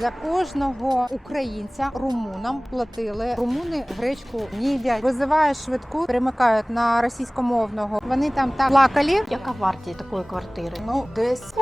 За кожного українця румунам платили. Румуни гречку не їдять. Визивають швидку, перемикають на російськомовного. Вони там так плакали. Яка вартість такої квартири? Ну, десь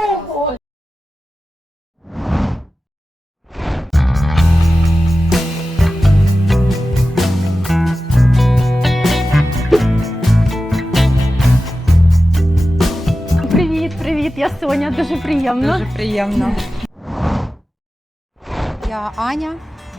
Привіт, привіт, я Соня, дуже приємно. дуже приємно. Я Аня.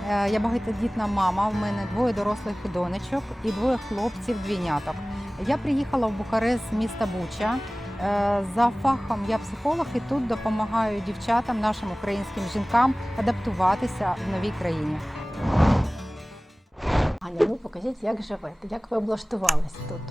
е, Я багатодітна мама. В мене двоє дорослих донечок і двоє хлопців, двійняток. Я приїхала в Бухарест з міста Буча. Е, За фахом я психолог і тут допомагаю дівчатам, нашим українським жінкам адаптуватися в новій країні. Аня, ну покажіть, як живете, як ви облаштувались тут.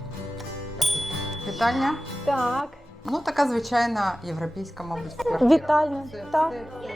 Вітальня. Так, Ну, така звичайна європейська, мабуть, квартира. вітальня. Це, Так. як,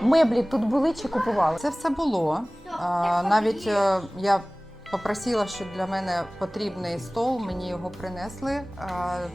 е, Меблі тут були чи купували? Це все було. А, Навіть е, я попросила, що для мене потрібний стол, мені його принесли.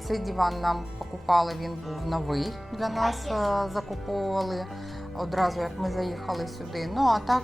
Цей диван нам покупали, він був новий для нас, е, закуповували одразу, як ми заїхали сюди. Ну а так,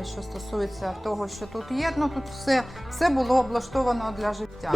е, що стосується того, що тут є, ну тут все, все було облаштовано для життя.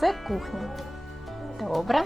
Це кухня. Добре.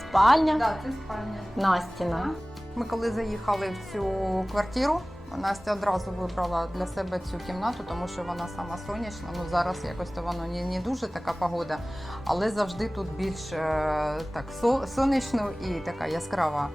Спальня Так, це спальня. Настіна. Ми коли заїхали в цю квартиру, Настя одразу вибрала для себе цю кімнату, тому що вона сама сонячна. Ну зараз якось то воно не, не дуже така погода, але завжди тут більш е, так сонячно і така яскрава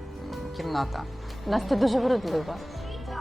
кімната. Настя дуже вродлива.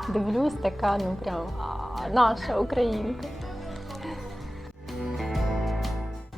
Дивлюсь, така, ну прям наша українка.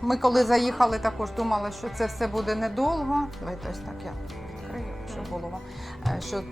Ми коли заїхали, також думали, що це все буде недовго. Давайте ось так я відкрию, щоб було вам. Е, Що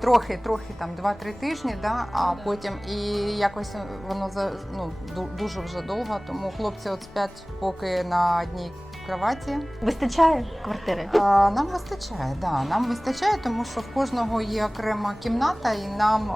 трохи, трохи там 2-3 тижні, да, а потім і якось воно за ну дуже вже довго. Тому хлопці от спять поки на одній кроваті. Вистачає квартири? А, Нам вистачає, да, нам вистачає, тому що в кожного є окрема кімната і нам е,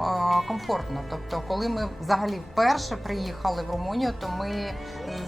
комфортно. Тобто, коли ми взагалі вперше приїхали в Румунію, то ми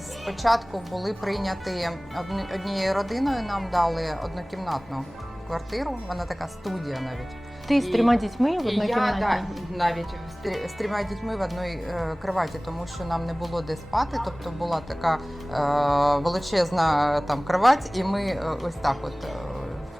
спочатку були прийняті одні- однією родиною. Нам дали однокімнатну квартиру. Вона така студія навіть. Ти з трьома дітьми в одній кімнаті? я да, навіть з трьома дітьми в одній е, кроваті, тому що нам не було де спати. Тобто була така е, величезна там кровать, і ми е, ось так от е,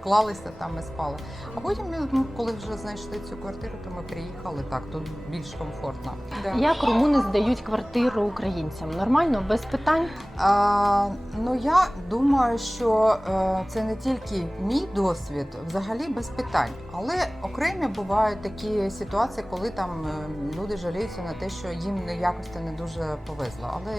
вклалися там і спали. А потім, ну, коли вже знайшли цю квартиру, то ми приїхали так, тут більш комфортно. Да. Як румуни здають квартиру українцям? Нормально, без питань? А, ну я думаю, що е, це не тільки мій досвід, взагалі без питань. Але окремі бувають такі ситуації, коли там е, люди жаліються на те, що їм не якось не дуже повезло. Але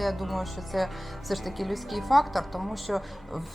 я думаю, що це все ж таки людський фактор, тому що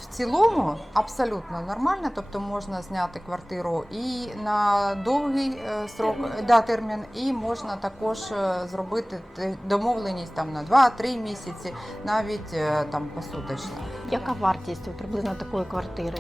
в цілому абсолютно нормально, тобто можна зняти квартиру і на довгий е, срок да, термін, і можна також е, зробити домовленість там на 2-3 місяці навіть е, там посуточно. Яка вартість приблизно такої квартири?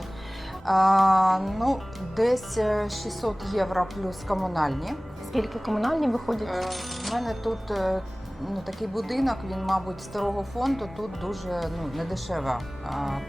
А, ну, десь е, 600 євро плюс комунальні. Скільки комунальні виходять? Е, У мене тут е, ну, такий будинок, він, мабуть, старого фонду. Тут дуже ну, недешева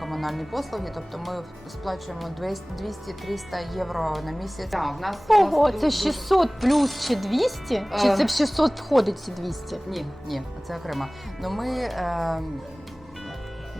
комунальні послуги. Тобто ми сплачуємо 200-300 євро на місяць. Так, в нас, Ого, це 600 плюс чи 200? Чи Е. це в 600 входить ці 200? Ні, ні, це окремо. Ну ми е,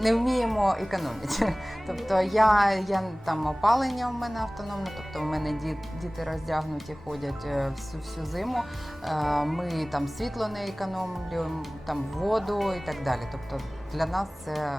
не вміємо економити. Тобто я, я там опалення у мене автономне, тобто у мене ді- діти роздягнуті, ходять е, всю всю зиму. Е, ми там світло не економлюємо, там воду і так далі. Тобто для нас це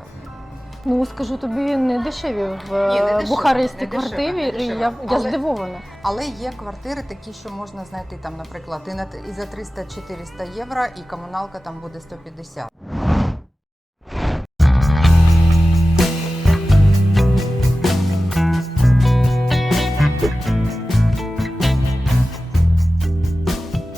Ну скажу тобі, не дешеві в Ні, не е, Бухаресті квартирі. не. Я, я Але- здивована. Але є квартири такі, що можна знайти там, наприклад, і, на, і за 300-400 євро, і комуналка там буде 150.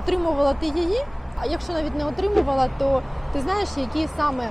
Отримувала ти її? А якщо навіть не отримувала, то ти знаєш, які саме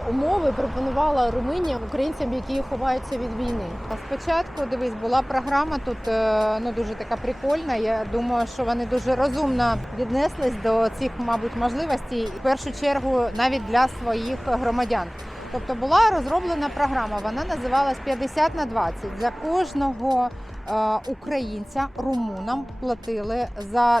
умови пропонувала Румунія українцям, які ховаються від війни? Спочатку дивись, була програма тут е, ну дуже така прикольна. Я думаю, що вони дуже розумно віднеслись до цих, мабуть, можливостей. В першу чергу навіть для своїх громадян. Тобто була розроблена програма. Вона називалась 50 на 20. За кожного е, українця румунам платили за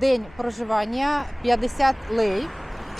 день проживання 50 лей.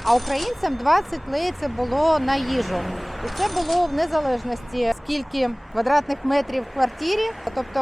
А українцям 20 лей це було на їжу. І це було в незалежності скільки квадратних метрів в квартирі. Тобто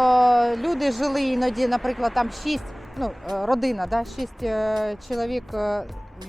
люди жили іноді, наприклад, там 6, ну е, родина, да, 6 чоловік е,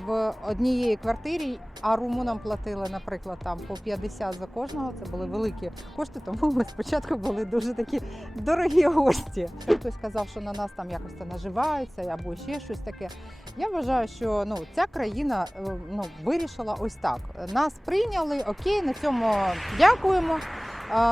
в однієї квартирі, а румунам платили, наприклад, там по 50 за кожного. Це були великі кошти, тому ми спочатку були дуже такі дорогі гості. Хтось казав, що на нас там якось наживаються або ще щось таке. Я вважаю, що ну ця країна е, ну вирішила ось так. Нас прийняли, окей, на цьому дякуємо.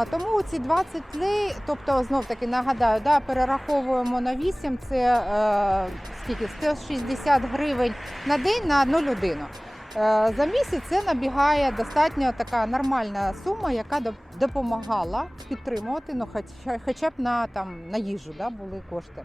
Тому ці 20 лей, тобто знов таки нагадаю, да, перераховуємо на 8, це е, скільки 160 гривень на день на одну людину. Е, За місяць це набігає достатньо така нормальна сума, яка допомагала підтримувати, ну хоча, хоча б на там на їжу да, були кошти.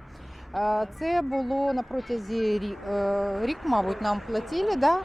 Е, Це було на протязі рі- е, рік, мабуть, нам платили, да?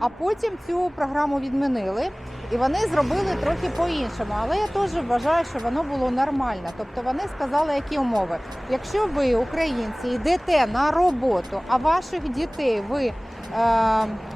а потім цю програму відмінили. І вони зробили трохи по-іншому, але я теж вважаю, що воно було нормально. Тобто вони сказали, які умови. Якщо ви, українці, йдете на роботу, а ваших дітей ви е,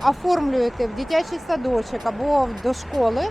оформлюєте в дитячий садочок або до школи,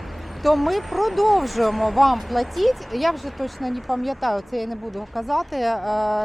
то ми продовжуємо вам платити. Я вже точно не пам'ятаю, це я не буду казати, е,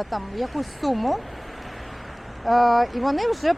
там якусь суму. Е, І вони вже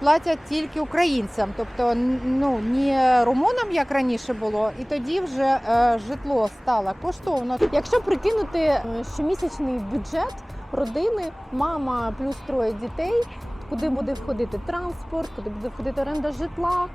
платять тільки українцям, тобто ну не румунам, як раніше було, і тоді вже е, житло стало коштовно. Якщо прикинути е, щомісячний бюджет родини, мама плюс троє дітей, куди буде входити транспорт, куди буде входити оренда житла,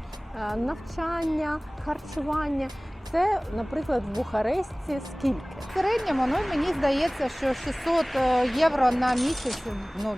навчання, харчування. Це, наприклад, в Бухаресті скільки? В середньому, ну мені здається, що 600 євро на місяць ну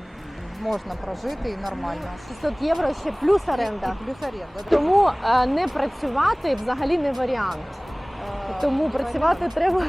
можна прожити і нормально. 600 євро ще плюс оренда. І плюс оренда. да. Тому е, не працювати взагалі не варіант. Е, Тому працювати треба.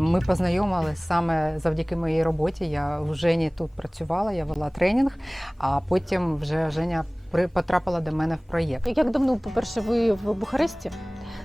Ми познайомилися саме завдяки моїй роботі. Я в Жені тут працювала, я вела тренінг, а потім вже Женя потрапила до мене в проєкт. Як давно, по-перше, ви в Бухаресті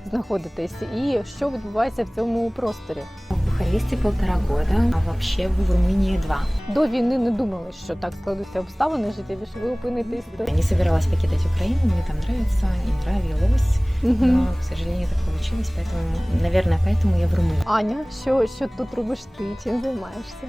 знаходитесь, і що відбувається в цьому просторі? В Бухаресте полтора года, а вообще в Румынии два. До війни не думали, що так складуться обставини життєві, що ви опинитесь тут. Я не собиралась покидать Украину, мне там нравится и нравилось, но, к сожалению, так получилось, поэтому, наверное, поэтому я в Румынии. Аня, що, що тут робиш ти? Чим займаєшся?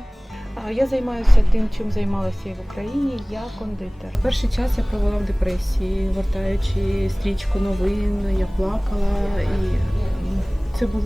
А, Я займаюся тим, чим займалася і в Україні. Я кондитер. Перший час я провела в депресії, гортаючи стрічку новин, я плакала, і м, це було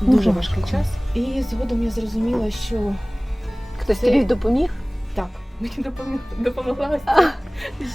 дуже важкий час. І згодом я зрозуміла, що Хтось Це- тобі допоміг? так, мені допомогла, допомогла ось ця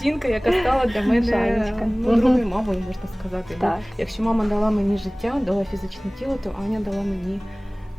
жінка, яка стала для мене Жанечка. ну, Мгм. другою мамою, можна сказати. Бо Так. Якщо мама дала мені життя, дала фізичне тіло, то Аня дала мені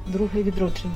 друге відродження.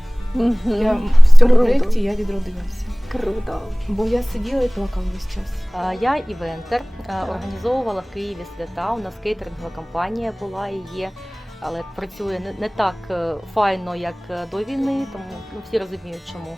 Я в цьому Круто. проєкті я відродилася. Круто. Бо я сиділа і плакала весь час. А, Я івентер, а, організовувала в Києві свята. У нас кейтерингова компанія була і є, але працює не, не так е, файно, як е, до війни, тому ну, всі розуміють чому.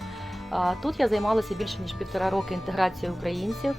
Тут я займалася більше ніж півтора роки інтеграцією українців.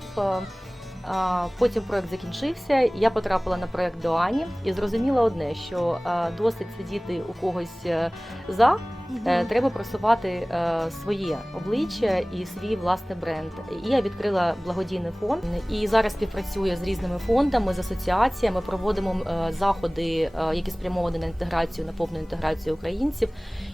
Потім проект закінчився. Я потрапила на проект до Ані і зрозуміла одне, що досить сидіти у когось е, за, Е, Треба просувати е, своє обличчя і свій власний бренд. І я відкрила благодійний фонд і зараз співпрацюю з різними фондами, з асоціаціями. Проводимо заходи, які спрямовані на інтеграцію, на повну інтеграцію українців.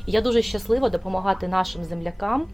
І я дуже щаслива допомагати нашим землякам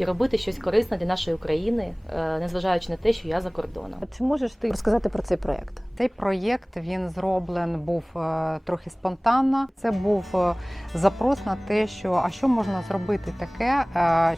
і робити щось корисне для нашої України, е, незважаючи на те, що я за кордоном. Чи можеш ти розказати про цей проєкт? Цей проєкт він зроблений був е, трохи спонтанно. Це був е, запрос на те, що а що можна зробити таке,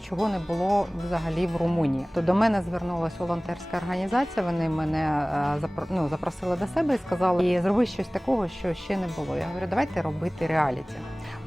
чого не було взагалі в Румунії. То до мене звернулася волонтерська організація. Вони мене ну, запросили до себе і сказали, і зроби щось такого, що ще не було. Я говорю, давайте робити реаліті.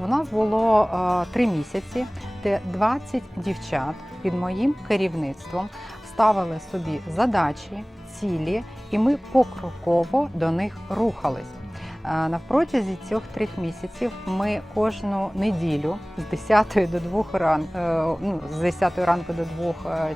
У нас було три місяці, де 20 дівчат під моїм керівництвом ставили собі задачі, цілі, і ми покроково до них рухались. Е, На протязі цих трьох місяців ми кожну неділю з 10 до 2 ран, е, ну, з 10 ранку до 2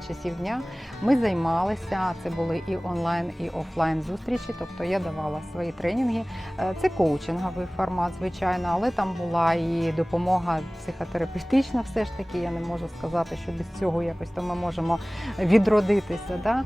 часів дня ми займалися. Це були і онлайн, і офлайн зустрічі. Тобто я давала свої тренінги. Е, Це коучинговий формат, звичайно, але там була і допомога психотерапевтична. Все ж таки, я не можу сказати, що без цього якось то ми можемо відродитися. Да?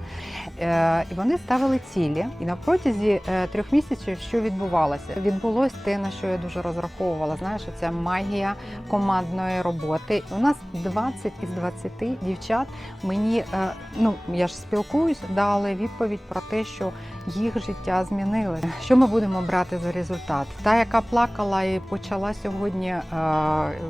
Е, І вони ставили цілі. І на протязі е, трьох місяців що відбувалося? Відбулось те, на що я дуже розраховувала. Знаєш, ця магія командної роботи. У нас 20 із 20 дівчат мені, е, ну я ж спілкуюсь, дали відповідь про те, що їх життя змінилося. Що ми будемо брати за результат? Та, яка плакала і почала сьогодні.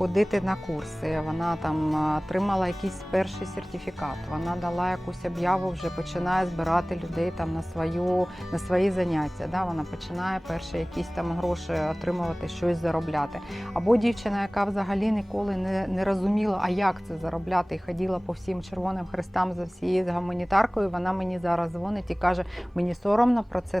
Ходити на курси, вона там отримала якийсь перший сертифікат. Вона дала якусь об'яву, вже починає збирати людей там на свою на свої заняття. Да? Вона починає перші якісь там гроші отримувати, щось заробляти. Або дівчина, яка взагалі ніколи не, не розуміла, а як це заробляти, і ходила по всім червоним хрестам за всією гуманітаркою. Вона мені зараз дзвонить і каже: мені соромно про це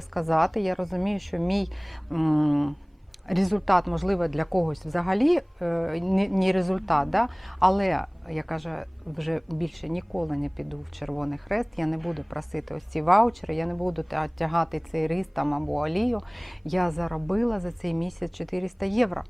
сказати. Я розумію, що мій. Результат, можливо, для когось взагалі е, не, результат, да? але я каже, вже більше ніколи не піду в Червоний Хрест, я не буду просити ось ці ваучери, я не буду тягати цей рис там або олію. Я заробила за цей місяць 400 євро.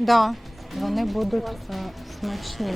Да, вони будуть е, смачні.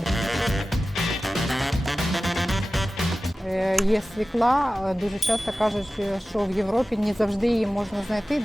Є свікла, е, дуже часто кажуть, що в Європі не завжди її можна знайти.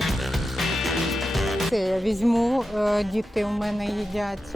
Це я візьму, е, діти у мене їдять.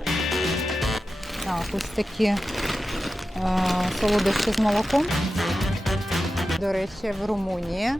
Так, ось такі е, солодощі з молоком. До речі, в Румунії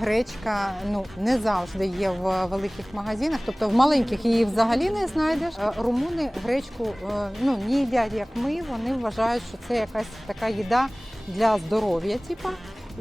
гречка ну не завжди є в великих магазинах, тобто в маленьких її взагалі не знайдеш. Е, Румуни гречку е, ну не їдять як ми. Вони вважають, що це якась така їда для здоров'я, типа.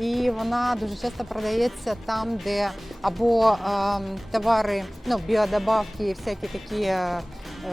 І вона дуже часто продається там, де або ем, товари, ну біодобавки, всякі такі е,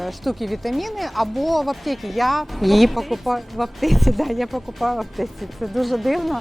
е, штуки, вітаміни, або в аптеці. Я її покупаю в аптеці. Да, я покупаю в аптеці. Це дуже дивно.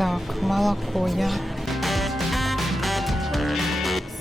Так, молоко я.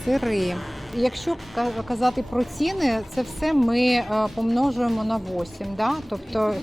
Сири. Якщо казати про ціни, це все ми е, помножуємо на 8, да? тобто,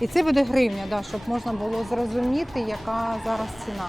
і це буде гривня, да, щоб можна було зрозуміти, яка зараз ціна.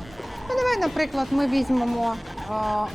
Ну, давай, наприклад, ми візьмемо е,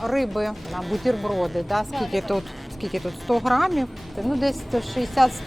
риби на бутерброди, да? скільки тут, скільки тут 100 грамів, ну десь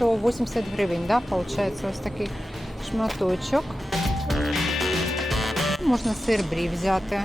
160-180 гривень, да? виходить ось такий шматочок. Можна сир брі взяти.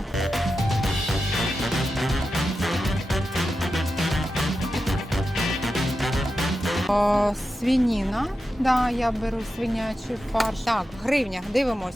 О, свініна. Да, я беру свинячий фарш. Так, гривня, дивимось.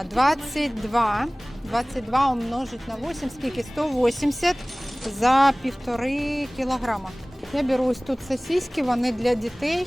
Е, 22. 22 умножить на 8, скільки? 180 за півтори кілограма. Я беру ось тут сосиски, вони для дітей.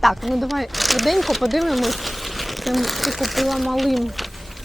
Так, ну давай швиденько подивимось. Це ти купила малим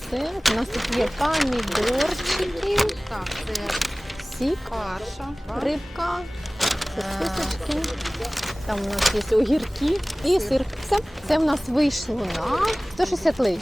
сир. У нас тут є помідорчики, Так, це сік, каша, рибка, сосисочки. Там у нас є огірки і сир. Все. Це в нас вийшло на 160 лей.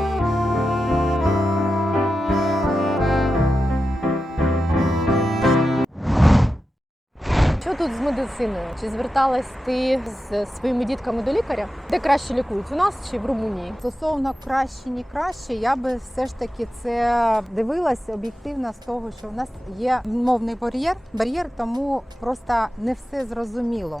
Що тут з медициною. Чи зверталась ти з своїми дітками до лікаря? Де краще лікують? У нас чи в Румунії? Стосовно краще, ні краще, я би все ж таки це дивилась об'єктивно з того, що в нас є мовний бар'єр, бар'єр, тому просто не все зрозуміло.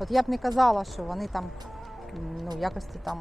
От я б не казала, що вони там ну, якості там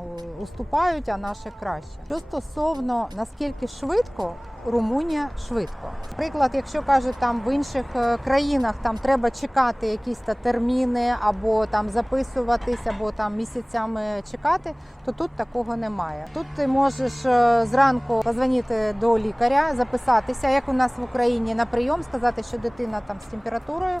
уступають, а наше краще. Що стосовно наскільки швидко, Румунія швидко. Наприклад, якщо кажуть, там в інших е, країнах там треба чекати якісь терміни, або там записуватись, або там місяцями чекати, то тут такого немає. Тут ти можеш е, зранку позвонити до лікаря, записатися, як у нас в Україні на прийом, сказати, що дитина там з температурою,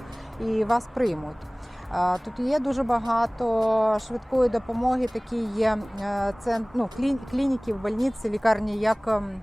і вас приймуть. Тут є дуже багато швидкої допомоги. Такі є е, це ну, клініки в больниці, лікарні, як ем,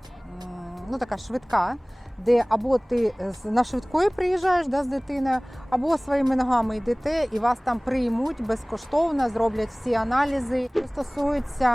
ну, така швидка. Де або ти з- на швидкої приїжджаєш да, з дитиною, або своїми ногами йдете і вас там приймуть безкоштовно, зроблять всі аналізи. Що стосується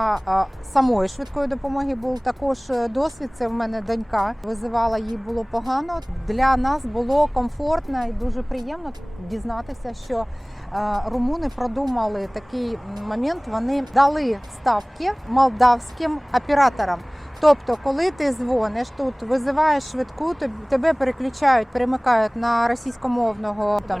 а, самої швидкої допомоги, був також е, досвід. Це в мене донька визивала, їй було погано. Для нас було комфортно і дуже приємно дізнатися, що е, румуни продумали такий момент. Вони дали ставки молдавським операторам. Тобто, коли ти дзвониш тут, визиваєш швидку, тебе переключають, перемикають на російськомовного там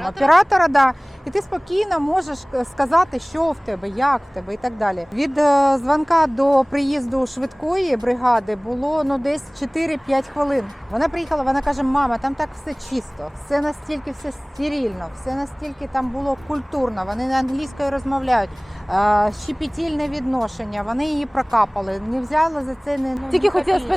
оператора, да, і ти спокійно можеш е, сказати, що в тебе, як в тебе і так далі. Від е, дзвонка до приїзду швидкої бригади було ну десь 4-5 хвилин. Вона приїхала, вона каже: мама, там так все чисто, все настільки все стерильно, все настільки там було культурно. Вони на англійською розмовляють. е, Щепетільне відношення, вони її прокапали, не взяли за це не ну, Тільки хотіла копійки.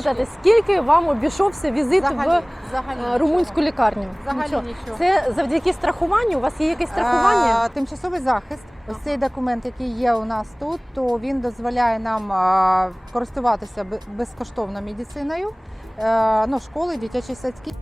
спитати, скільки вам обійшовся візит взагалі, в взагалі е, нічого. румунську лікарню? Взагалі Нічого. нічого. Це завдяки страхуванню. У вас є якесь страхування? А, Тимчасовий захист. Ось цей документ, який є у нас тут, то він дозволяє нам а, користуватися бе- безкоштовно медициною. Е, Ну, школи, дитячі садки.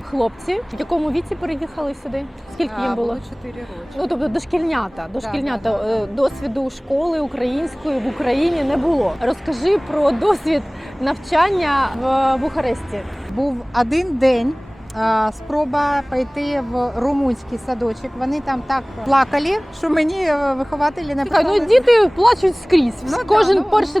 Хлопці, в якому віці переїхали сюди? Скільки їм було? 4 роки. Ну тобто дошкільнята, дошкільнята да, да, е, досвіду школи української в Україні не було. Розкажи про досвід навчання в Бухаресті. Був один день. А, Спроба пойти в румунський садочок. Вони там так плакали, що мені е, вихователі не Чекай, ну діти плачуть скрізь. Ну, да, Кожен ну, перший ну,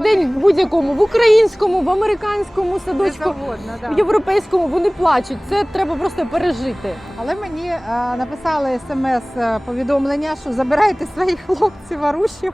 день в будь-якому, в українському, в американському садочку, в європейському вони плачуть. Це треба просто пережити. Але мені е, написали смс-повідомлення, що забирайте своїх хлопців арушів.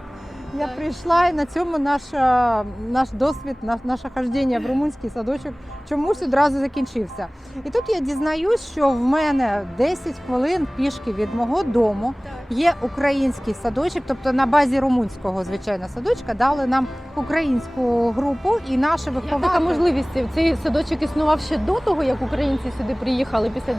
Я Так. прийшла і на цьому наш, е, наш досвід, наш, наше хождіння в румунський садочок чомусь одразу закінчився. І тут я дізнаюсь, що в мене 10 хвилин пішки від мого дому є український садочок, тобто на базі румунського, звичайно, садочка дали нам українську групу і наші Як вихователі. така можливість? Цей садочок існував ще до того, як українці сюди приїхали після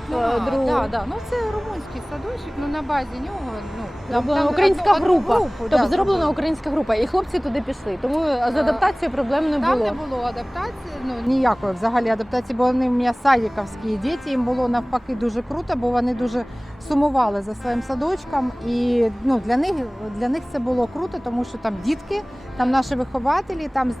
22 Ну, да, да. ну це румунський садочок, ну на базі нього ну Зроблена українська одну- одну група. групу, Тобто да, зроблена українська група, і хлопці туди пішли. Тому з Е, адаптацією проблем не Там було. не було адаптації, ну ніякої взагалі адаптації, бо вони в мене садіковські діти. Їм було навпаки дуже круто, бо вони дуже сумували за своїм садочком. І ну для них для них це було круто, тому що там дітки, там наші вихователі, там з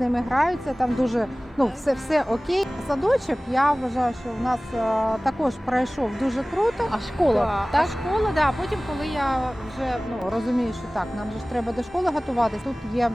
ними граються. Там дуже ну все, все окей. Садочок я вважаю, що в нас е, також пройшов дуже круто. А школа, Так, так? а школа, да. Потім, коли я вже ну розумію, що так, нам же ж треба до школи готуватись. Тут є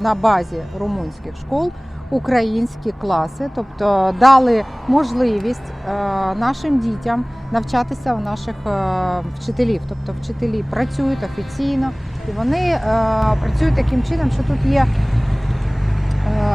на базі румунських школ українські класи, тобто дали можливість е, нашим дітям навчатися у наших е, вчителів. Тобто вчителі працюють офіційно і вони е, працюють таким чином, що тут є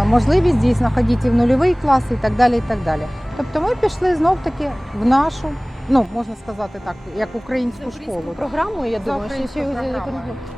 можливість дійсно ходити в нульовий клас і так далі. І так далі. Тобто ми пішли знов таки в нашу, ну можна сказати так, як українську школу. програмою, я думаю, що ще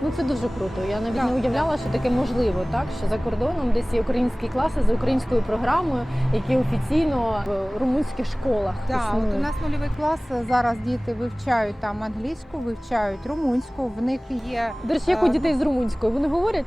ну це дуже круто. Я навіть Так, не уявляла, що таке можливо, так що за кордоном десь є українські класи за українською програмою, які офіційно в румунських школах Так, от у нас нульовий клас зараз діти вивчають там англійську, вивчають румунську. В них є До речі, як у е, дітей з румунською, вони говорять?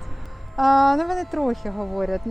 А, ну вони трохи говорять.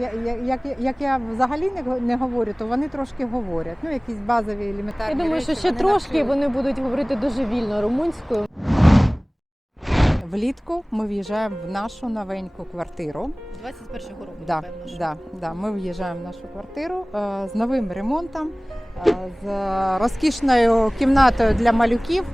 Я- Як, як я взагалі не, не говорю, то вони трошки говорять. Ну якісь базові елементарні Я думаю, речі що ще вони трошки вони будуть говорити дуже вільно румунською. влітку ми в'їжджаємо в нашу новеньку квартиру. 21-го року, Да, напевно. що. да, да. Ми в'їжджаємо в нашу квартиру е, з новим ремонтом, е, з розкішною кімнатою для малюків.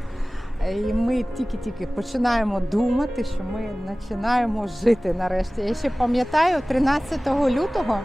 Е, І ми тільки-тільки починаємо думати, що ми починаємо жити нарешті. Я ще пам'ятаю, 13 лютого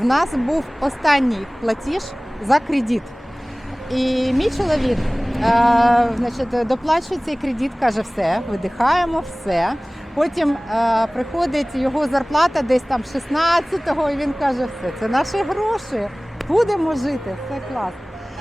в нас був останній платіж за кредит. І мій чоловік значить, доплачує цей кредит, каже, все, видихаємо, все. Потім приходить його зарплата десь там 16-го, і він каже, все, це наші гроші, будемо жити, все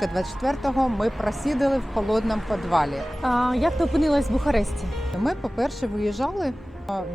клас. 24-го ми просідали в холодному підвалі. А, як ти опинилась в Бухаресті? Ми, по-перше, виїжджали.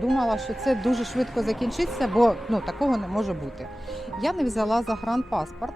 Думала, що це дуже швидко закінчиться, бо ну такого не може бути. Я не взяла загранпаспорт.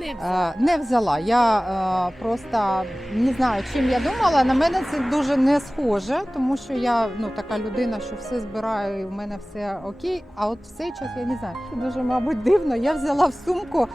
Не Е, Не взяла. Я просто не знаю, чим я думала. На мене це дуже не схоже, тому що я ну така людина, що все збираю, і в мене все окей. А от в цей час я не знаю. Це дуже, мабуть, дивно. Я взяла в сумку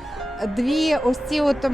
дві ось ці от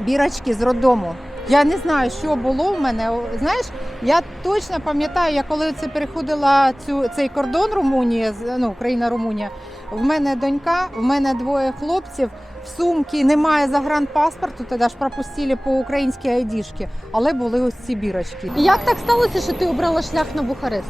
бірочки з роддому. Я не знаю, що було в мене. Знаєш, я точно пам'ятаю, я коли це переходила цю цей кордон Румунії, ну Україна Румунія. В мене донька, в мене двоє хлопців. В сумці немає загранпаспорту, тоді ж пропустили по українській айдішки, але були ось ці бірочки. Як так сталося, що ти обрала шлях на Бухарест?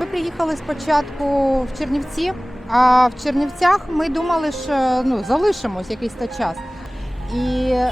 Ми приїхали спочатку в Чернівці, а в Чернівцях ми думали, що ну, залишимось якийсь то час. І е,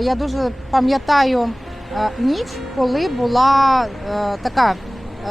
я дуже пам'ятаю е, ніч, коли була е, така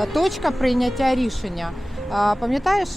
е, точка прийняття рішення. Е, пам'ятаєш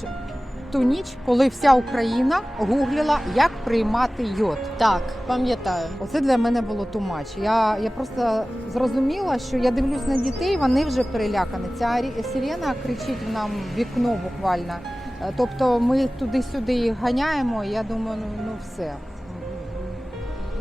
ту ніч, коли вся Україна гуглила, як приймати йод? Так, пам'ятаю. Оце для мене було тумач. Я, я просто зрозуміла, що я дивлюсь на дітей, вони вже перелякані. Ця сирена кричить нам в вікно буквально. Е, Тобто ми туди-сюди їх ганяємо. і Я думаю, ну, ну все.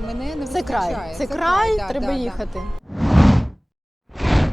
Мене не Це край. вистачає. Це край, да, треба да, да. їхати.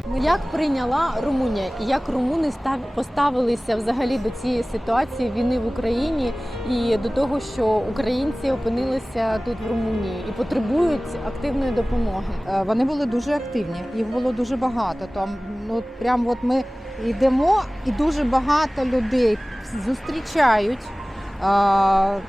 Ну, Як прийняла Румунія і як румуни став поставилися взагалі до цієї ситуації війни в Україні і до того, що українці опинилися тут в Румунії і потребують активної допомоги? Е, Вони були дуже активні, їх було дуже багато. Там ну прям от ми йдемо, і дуже багато людей зустрічають.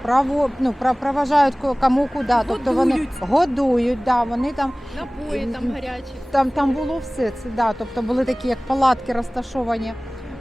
Право ну проважають ко- кому куди. Тобто вони Годують. да, вони там Напої там гарячі. там, там було все це. Да, тобто були такі як палатки розташовані.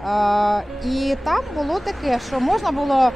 Е, і там було таке, що можна було.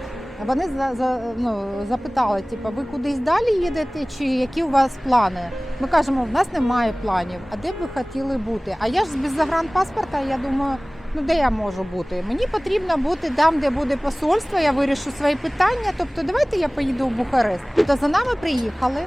Вони за, за, ну, запитали, типу, ви кудись далі їдете, чи які у вас плани? Ми кажемо, в нас немає планів. А де б ви хотіли бути? А я ж без загранпаспорта, я думаю, ну де я можу бути? Мені потрібно бути там, де буде посольство, я вирішу свої питання. Тобто, давайте я поїду в Бухарест. Тобто за нами приїхали.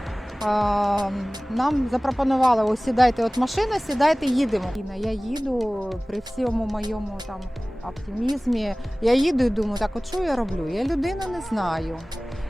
Нам запропонували, ось сідайте, от машина, сідайте, їдемо. І Я їду при всьому моєму там оптимізмі. Я їду і думаю, так от що я роблю? Я людину не знаю.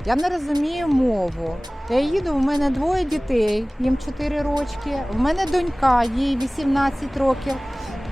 Я не розумію мову. Я їду, в мене двоє дітей, їм 4 рочки. В мене донька, їй 18 років.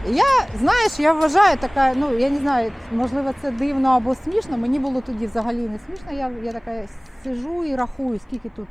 Я, знаєш, я вважаю така, ну я не знаю, можливо, це дивно або смішно. Мені було тоді взагалі не смішно. Я, я така сижу і рахую, скільки тут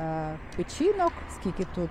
е, печінок, скільки тут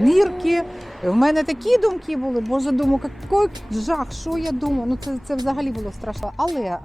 нірки. В мене такі думки були. Боже, думаю, який жах, що я думаю? Ну це, це взагалі було страшно. Але е,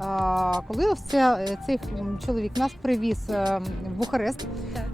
коли це, цей чоловік нас привіз е, в Бухарест,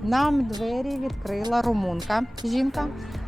нам двері відкрила румунка жінка,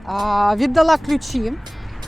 е, віддала ключі.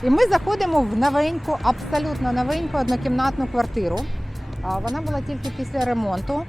І ми заходимо в новеньку, абсолютно новеньку однокімнатну квартиру. Вона була тільки після ремонту.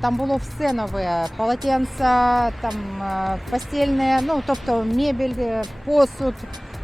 Там було все нове: полотенця, там е, постільне, ну тобто мебель, е, посуд,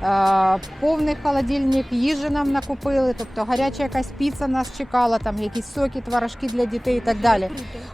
е, повний холодильник, їжі нам накупили, тобто гаряча якась піца нас чекала, там якісь соки, творожки для дітей і так далі.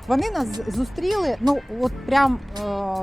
Вони нас зустріли, ну от прям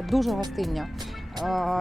дуже гостинно.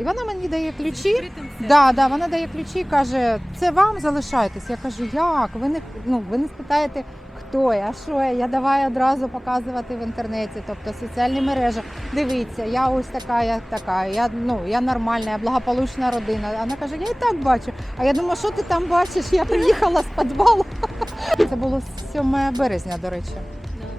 І вона мені дає ключі. Да, да, вона дає ключі, каже, це вам залишайтесь. Я кажу, як? Ви не ну ви не спитаєте, хто я, що я. Я давай одразу показувати в інтернеті, тобто соціальні мережі. Дивіться, я ось така, я така. Я ну я нормальна, я благополучна родина. Вона каже, я і так бачу. А я думаю, що ти там бачиш? Я приїхала з підвалу. Це було 7 березня, до речі.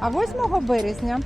А 8 березня.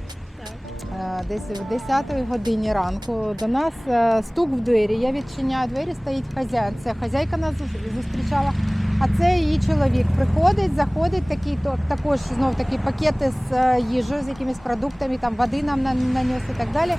Е, Десь в 10 годині ранку до нас е, стук в двері. Я відчиняю двері, стоїть хазяїн. Це хазяйка нас зустрічала. А це її чоловік приходить, заходить то також знов такі пакети з е, їжею, з якимись продуктами, там води нам на- наніс і так далі.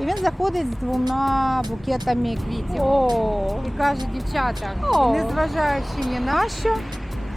І він заходить з двома букетами квітів. О, І каже, дівчата, незважаючи ні на що,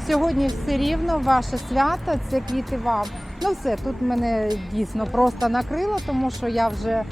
сьогодні все рівно ваше свято, це квіти вам. Ну все, тут мене дійсно просто накрило, тому що я вже е,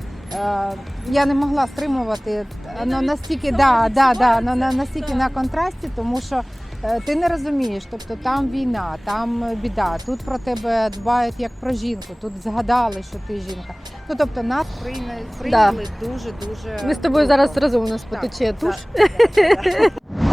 я не могла стримувати ну, настільки, да, да, да, на, на, настільки на контрасті, тому що е, ти не розумієш, тобто там війна, там е, біда, тут про тебе дбають як про жінку, тут згадали, що ти жінка. Ну тобто нас прийняли, прийняли дуже дуже. ми з тобою зараз разом у нас потече туш.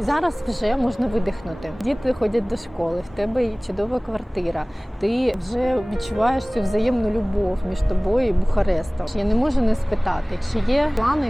Зараз вже можна видихнути. Діти ходять до школи, в тебе є чудова квартира. Ти вже відчуваєш цю взаємну любов між тобою і Бухарестом. Я не можу не спитати, чи є плани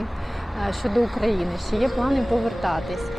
е, щодо України, чи є плани повертатись.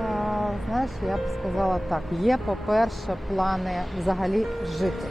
Знаєш, я б сказала так: є, по-перше, плани взагалі жити.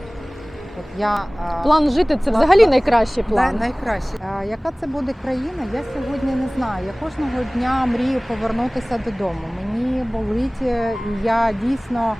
От я План жити це План- взагалі найкращий план. най- найкраще. А, яка це буде країна, я сьогодні не знаю. Я кожного дня мрію повернутися додому. Мені болить, е, і я дійсно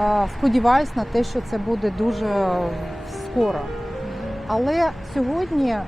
е, сподіваюся на те, що це буде дуже скоро. Але сьогодні, е,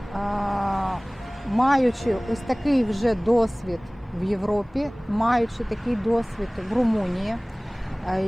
маючи ось такий вже досвід в Європі, маючи такий досвід в Румунії, е,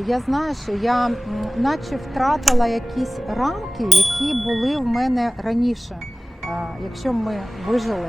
я знаю, що я наче втратила якісь рамки, які були в мене раніше. Е, Якщо ми вижили,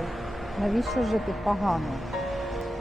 навіщо жити погано?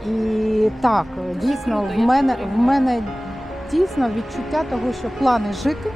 І так, дійсно, в мене, в мене дійсно відчуття того, що плани жити.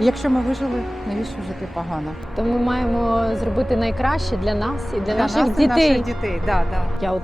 І Якщо ми вижили, навіщо жити погано? То ми маємо зробити найкраще для нас і для, наших нас і дітей. наших дітей. Да, да. Я от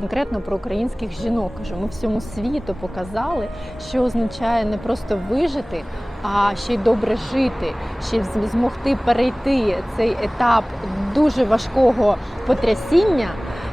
конкретно про українських жінок кажу. Ми всьому світу показали, що означає не просто вижити, а ще й добре жити, ще змогти перейти цей етап дуже важкого потрясіння.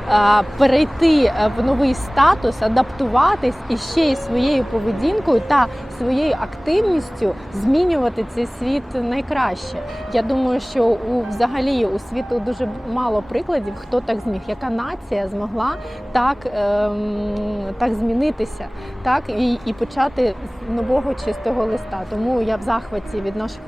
А, Перейти е, в новий статус, адаптуватись і ще й своєю поведінкою та своєю активністю змінювати цей світ найкраще. Я думаю, що у взагалі у світу дуже мало прикладів, хто так зміг, яка нація змогла так, ем, так змінитися, так і, і почати з нового чистого листа. Тому я в захваті від наших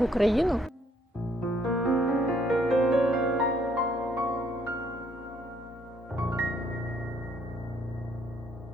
українок.